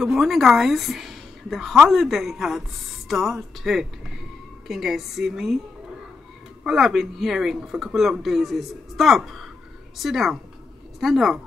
Good morning, guys. The holiday has started. Can you guys see me? All I've been hearing for a couple of days is stop, sit down, stand up,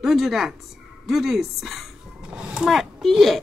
don't do that, do this. My ear.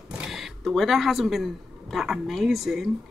The weather hasn't been that amazing.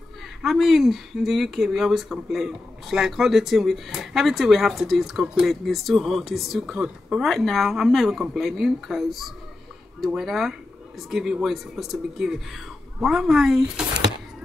I mean, in the UK, we always complain. It's like all the thing we, everything we have to do is complain. It's too hot, it's too cold. But right now, I'm not even complaining because the weather is giving what it's supposed to be giving. Why am I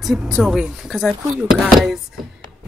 tiptoeing? Because I put you guys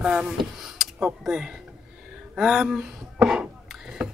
um, up there. Um,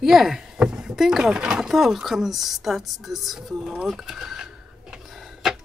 yeah, I think I, I thought I would come and start this vlog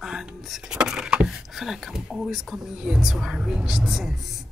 and I feel like I'm always coming here to arrange things.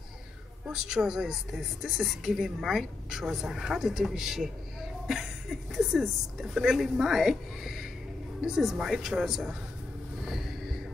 Whose trouser is this? This is giving my trouser. How did they share? this is definitely my. This is my trouser.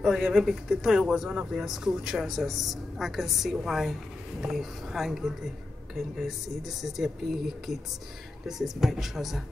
Oh yeah, maybe they thought it was one of their school trousers. I can see why they hang it there. Can you guys see? This is their PE kits. This is my trouser.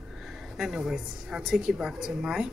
Anyways, I'll take you back to my.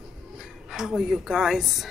How are you guys?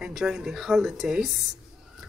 enjoying the holidays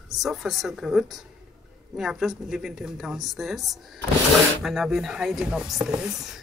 so far so good me i've just been leaving them downstairs and i've been hiding upstairs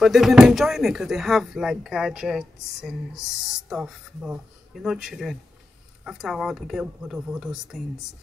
but they've been enjoying it because they have like gadgets and stuff but you know children after a while they get bored of all those things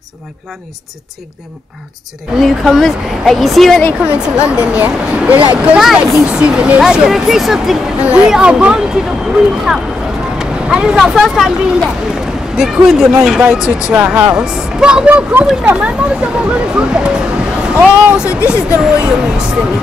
so my plan is to take them out today. Newcomers, like you see when they come into London, yeah, they like go to like these souvenir shops. Can I tell you something? we are going to the Queen's house. And it's our first time being there. The queen did not invite you to her house. But we're going there. My mom said we're going to go there. Oh, so this is the royal mystery.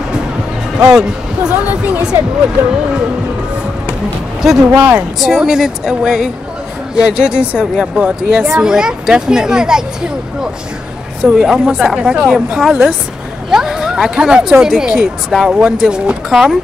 Oh. Because on the thing it said what the royal Judy, why? What? Two minutes away. Yeah, Jayden said we are bored. Yes, yeah, we, we were definitely. like two o'clock. So we're almost at Buckingham Palace. Yeah, I kind of told the kids that one day we would come.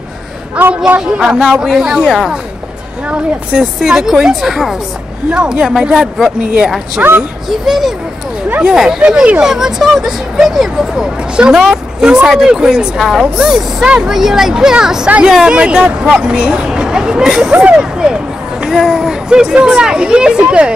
Well, and now we're here to see the Queen's house. No. Yeah, my dad brought me here actually. Ah, you've been here before? Yeah. You've been here. never told us you've been here before. So Not inside the Queen's house. No, it's sad, but you're like been outside. Yeah, my dad brought me. And you never told us this. Yeah. So you saw that years ago.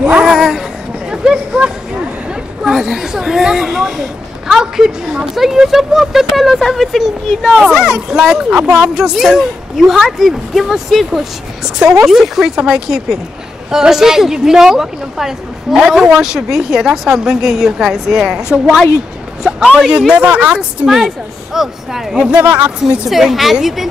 Yeah. The good question. Good question. So we eh. never know this. How could you, mom? So you're supposed to tell us everything you know. Exactly. Like, but I'm just you, saying. You had to give us secrets. So what you, secret am I keeping? Uh, what like you've been no. working on Paris before. Everyone should be here. That's why I'm bringing you guys here. So why you? So, oh, but you've never asked me. Us. Oh, sorry. You've never asked me to so bring have you. you been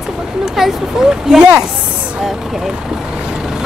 to Buckingham Palace before? Yes. yes. Okay.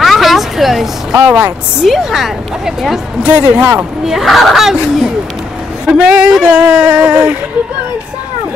I have. closed. All right. You have. Okay. Yeah. Did it? How? Yeah. How have you? We made it!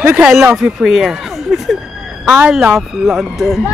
Look at a lot of people here. I love London.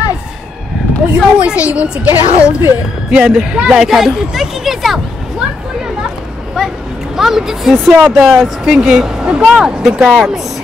Well, you always say you want to get out of it. Yeah, and, like guys, I do. Take out. One for your left, but mommy, this You see all the thingy? The guards. The guards.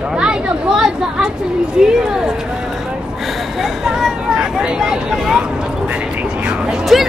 Guys, the guards are actually here.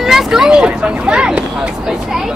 Let's go! Guys,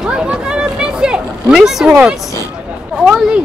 we're, gonna miss it! We're miss what? Only.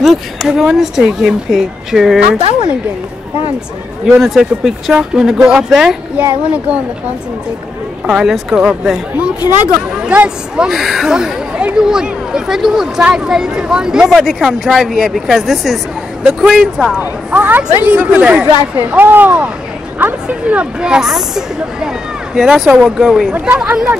Look, everyone is taking pictures. I, I want to go in the fountain. You want to take a picture? You want to go up there? Yeah, I want to go on the fountain and take a picture. Alright, let's go up there. Mom, can I go? Guys, Mom, Mom if anyone, if anyone drives anything on this... Nobody can drive here because this is the Queen's house. Oh, actually, you can drive here. Oh! I'm sitting up there. That's, I'm sitting up there. Yeah, that's where we're going. But that, I'm not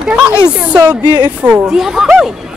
done. That is so beautiful. Do you have a coin?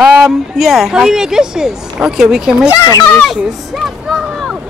Um, yeah. Can we make wishes? Okay, we can make yes! some wishes. Let's go!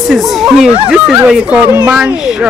Let's go! This is huge. This is what you call mansion.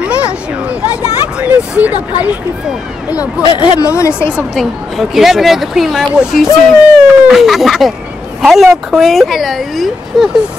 Mansion. I actually see the palace before in a book. Hey, I want to say something. Okay, you never know the queen might watch YouTube. Hello, Queen. Hello.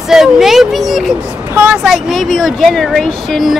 so maybe you could just pass, like, maybe your generation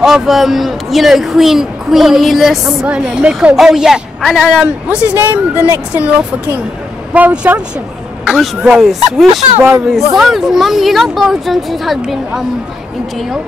of, um, you know, Queen Queen oh, I'm gonna make a Oh yeah, and, and um, what's his name? The next in-law for King, Boris Johnson. Which Boris? Which Boris? Boris, mom, you know Boris Johnson has been um in jail.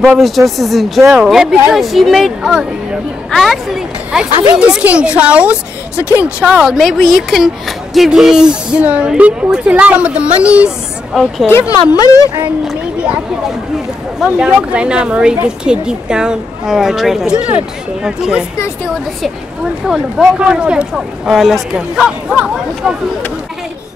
Boris Johnson's in jail. Yeah, because he made. Uh, I actually, actually, I think it's King Charles. So King Charles, maybe you can give me, you know, people to like some of the monies Okay. Give my money and maybe I can like do the Mom, Because I know I'm a really good kid deep down. All right, I'm a really Jordan. good kid. so- What's Okay. this deal with the shit? You want to throw on the ball or the top? All right, let's go. Top, top. Let's go.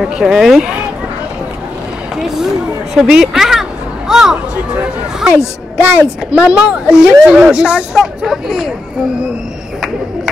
Okay. So be. I have. Oh, guys, guys, my mom literally just. stop talking.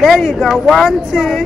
There you go. One, two.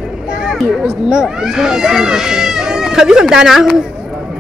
It's not. It's not. Come you from Dana?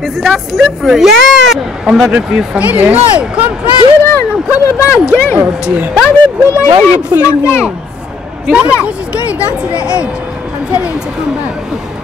Is it that slippery? Yeah. Another view from here. No, come back. Dylan, I'm coming back. Dylan. Oh dear. Daddy, pull my Why are you pulling Stop him? it. You Stop it. Because he's going down to the edge. I'm telling him to come back.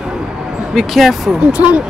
Be careful. I'm trying.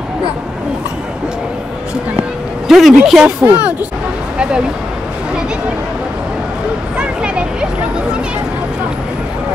Jordan, be careful. No, just.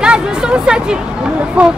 Guys, there's so searching for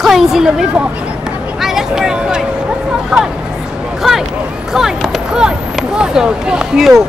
coins in the river. Alright, let's throw a coin. Let's throw a coin. Coin, coin, coin, coin. So cute.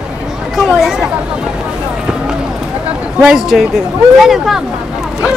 Come on, let's go. Where's Jayden? Let him come. Come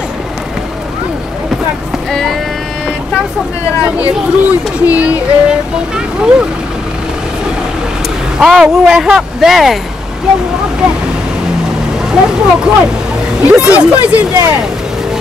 on. Tam są generalnie trójki, y, Oh, we were up there. Yeah, we were up there. Let's throw a coin. This There's is coins in there.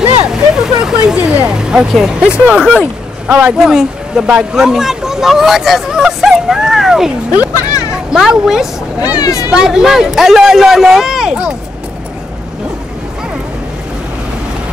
Look, people throw coins in there. okay. Let's throw a coin. All right, give me the bag. Let oh me. Oh my god, the water's so so nice. My wish is to be Spider-Man. Hello, hello, hello. Oh.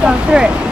Go through it.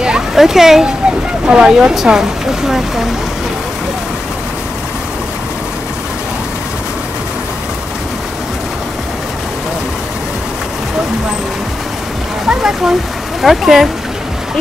Okay. All right, your turn. It's my turn. Bye bye coin. Okay.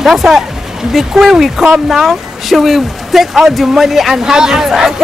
That's a, the queen will come now. She will take all the money and have it.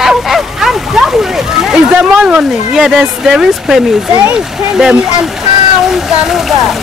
Oh, I'm double it. Is there more money? Yeah, there's there is pennies. There is pennies and and all that.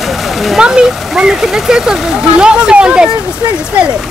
Mommy, mommy, can I say something? Do not smell this. Smell it, smell it.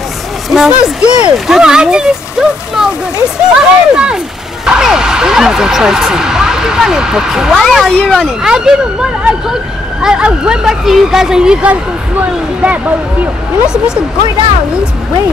Smell- It smells good. Good, oh, actually, it does smell good. It smells good. Man. Come here. I'm gonna try to. Why are you running? Why are you running? I didn't run. I told. I, I went back to you guys and you guys were throwing that but with you. You're not supposed to go down. You need to wait.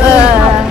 Uh,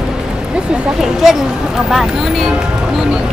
this is okay. Getting a bag. No need.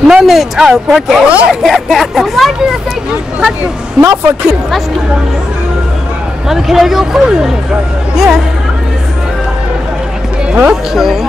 No need. Oh, okay. Oh, but why did I say just touch it? Not for kids. Let's do one. Mommy, can I do a cool with it? Yeah. Okay.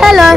Hello.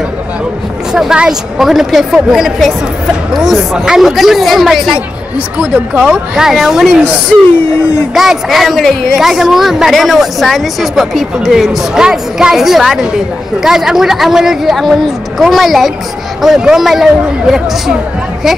So guys, we're gonna play football. We're gonna play some footballs. And we're gonna celebrate like we scored a goal. Guys, and I'm gonna see. Guys, and I'm gonna do this. Guys, I'm gonna. I don't know what sign this is, but people do it in school. Guys, guys, look. Do that. Guys, I'm gonna, I'm gonna, do, I'm gonna go on my legs. I'm gonna go on my legs and be like two. Okay?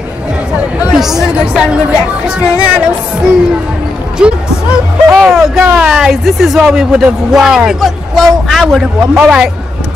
Peace. I'm gonna go stand. I'm gonna be like Cristiano Ronaldo. Oh, guys, this is what we would have won. Well, I would have won. All right,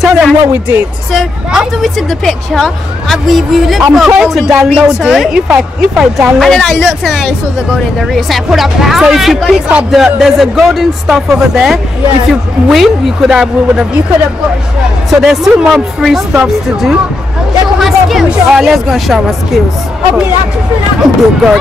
tell them what we did. So after we took the picture, uh, we we looked I'm for trying to download burrito, it. If I if I download. And then I looked and I saw the golden Dorito, so I put up. so if you pick up the there's a golden stuff over there. Yeah. If you win, you could have we would have. you could have got. So there's still more free stuffs to do. Look at my skills. Oh, let's go and show our skills. Oh. Oh, God.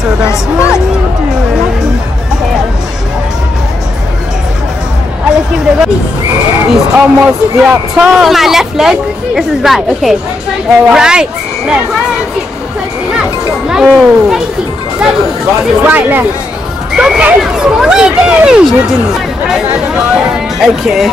So that's what we're doing. Let's give it a go. It's almost their turn. My left leg. This is right. Okay. All right. Right. Left. Oh. Right. Left. Okay. Jayden is- Okay.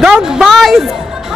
Go, boys!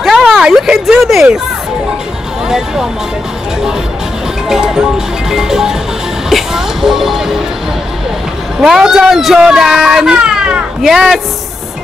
Go on, you can do this! Well done, Jordan! Yes!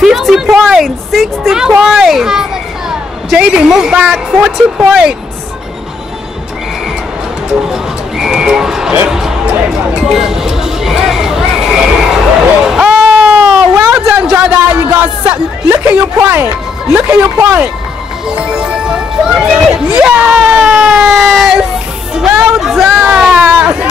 50 points, 60 points! JD, move back, 40 points! Oh,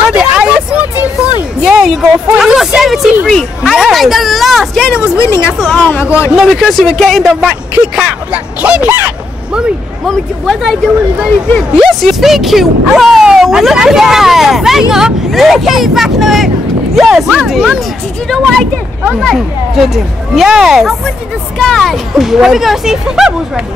Got the I got highest. 14 points. Yeah, you got four. I got 73. I was like the last. Jayden was winning. I thought, oh my god. No, because you were getting the right kick out. Like, kick out. Mommy, mommy, what I do was very good. Yes, you speak you. Whoa, I look I at that. banger, and then I came back and I went, Yes, you did. Mommy, did you know what I did? I was like, mm-hmm. Jordan. Yes. I went to the sky. You Are we going to see if the bubble's ready?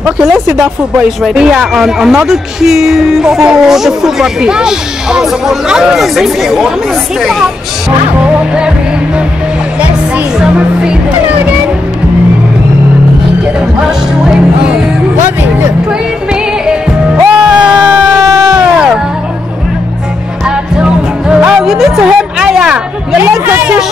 Okay, let's see if that football is ready. We are on another queue for the football pitch. Let's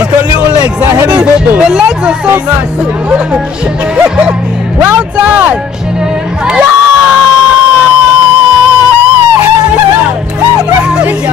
He's got little legs, that heavy The football. legs are so nice. well done. Yeah!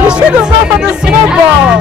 You should have gone for the small ball.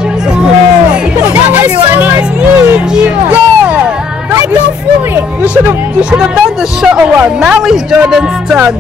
That was so much easier. Yeah. I go for it. You should have you should have done the shorter one. Now it's Jordan's turn.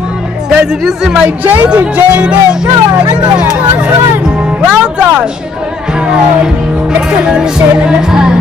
Guys, did you see my Jayden Jayden? Come on, come on. the first one. Well done. Next time I'm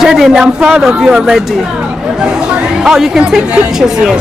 Jayden, I'm proud of you already. Oh, you can take pictures here.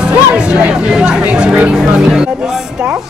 Other stuff.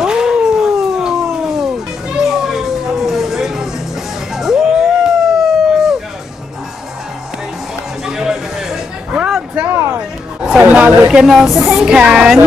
Ooh. Well done. So now we're gonna scan.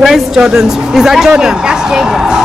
Where's Jordan's? Is that Jordan? That's Jayden.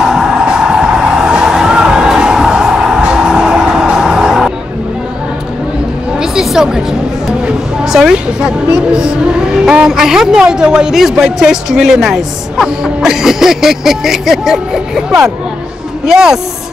So good. Sorry? Is that beans? Um, I have no idea what it is, but it tastes really nice. Come on. Yes.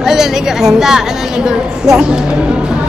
And then they go like that, and then they go. Yeah.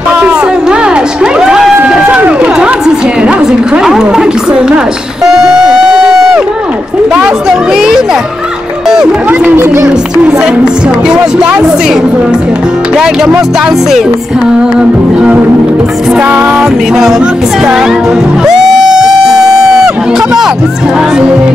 Thank you so much. Great dancing. There's so many good dancers here. That was incredible. Thank you so much. That's the winner. Representing those three lions. He was dancing. Yeah, the most dancing. It's coming home. It's coming. Woo! Come on.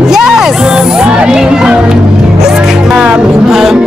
Yes. It's coming home. It's coming home.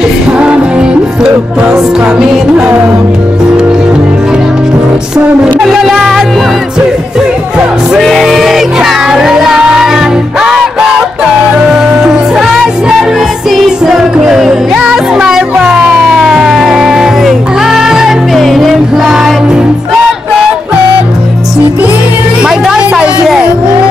It's coming. Football's coming home.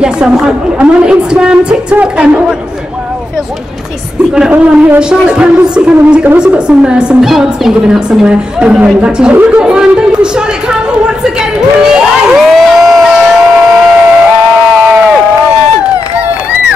Yes, I'm, I'm, I'm on Instagram, TikTok, and all, we've got it all on here. Charlotte Campbell, City Campbell Music. I've also got some uh, some cards being given out somewhere over here in the back. to you. We've got one. Thank you, Charlotte Campbell, once again, please.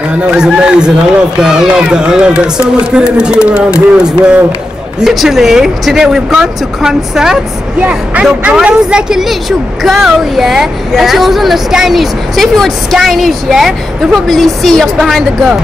Man, that was amazing. I love that. I love that. I love that. So much good energy around here as well. Literally, today we've gone to concerts. Yeah, and, The and there was like a little girl, yeah, Yeah. and she was on the Sky News. So if you watch Sky News, yeah, you'll probably see us behind the girl.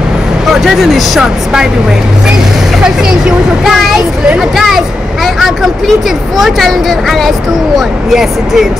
Oh, Jordan is short, by the way. Since, so since she was guys, uh, guys, I, I completed four challenges and I still won. Yes, it did.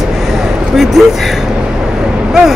We did. Oh,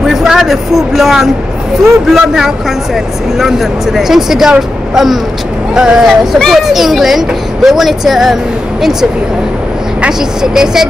we've had a full blown, full blown out concert in London today. Since the girl um uh, supports England, they wanted to um interview her, and she said they said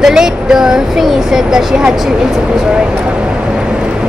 the late the thingy said that she had two interviews already.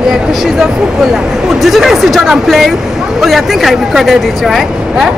Yeah, because she's a footballer. Oh, did you guys see Jordan play? Oh, yeah, I think I recorded it, right? Huh?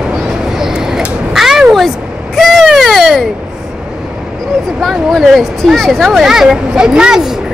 I was good. I need to buy me one of those t-shirts. I want to represent guys. me.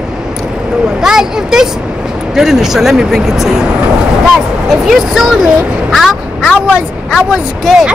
Guys, if this Jordan is sure. Let me bring it to you. guys, if you saw me, I I was I was good.